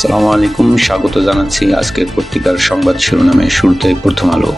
সালামু আলাইকুম, স্বাগত জানাচ্ছি আজকের পত্রিকার সংবাদ শিরোনামে শুরুতে প্রথম আলো।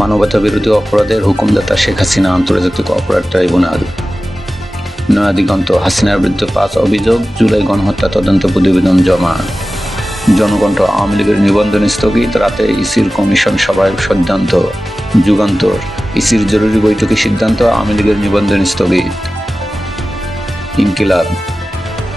মানবতা বিরোধী অপরাধের হুকুমদাতা শেখ হাসিনা আন্তর্জাতিক অপরাধ ট্রাইব্যুনাল। নয়া দিগন্ত হাসিনার বিরুদ্ধে পাঁচ অভিযোগ, জুলাই গণহত্যা তদন্ত প্রতিবেদন জমা। জনকণ্ঠ আওয়ামী লীগের নিবন্ধন স্থগিত, রাতে ইসির কমিশন সভায় সিদ্ধান্ত, যুগান্তর। ইসির জরুরি বৈঠকে সিদ্ধান্ত, আওয়ামী লীগের নিবন্ধন স্থগিত। ইনকিলাব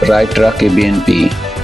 রায় ট্রাকে বিএনপি।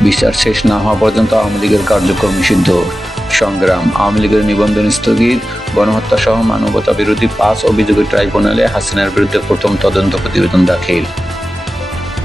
বিচার শেষ না হওয়া পর্যন্ত আওয়ামী লীগের কার্যক্রম নিষিদ্ধ। সংগ্রাম, আওয়ামী লীগের নিবন্ধন স্থগিত। গণহত্যা সহ মানবতা বিরোধী পাঁচ অভিযোগের ট্রাইব্যুনালে হাসিনার বিরুদ্ধে প্রথম তদন্ত প্রতিবেদন দাখিল।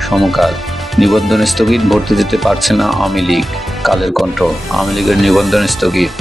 সমকাল, নিবন্ধন স্থগিত, ভর্তি দিতে পারছে না আওয়ামী লীগ। কালের কণ্ঠ, আওয়ামী লীগের নিবন্ধন স্থগিত।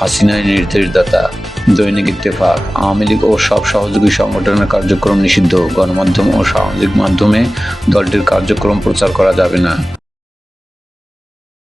হাসিনায় নির্দেশদাতা। দৈনিক ইত্তেফাক, আওয়ামী লীগ ও সব সহযোগী সংগঠনের কার্যক্রম নিষিদ্ধ। গণমাধ্যম ও সামাজিক মাধ্যমে দলটির কার্যক্রম প্রচার করা যাবে না।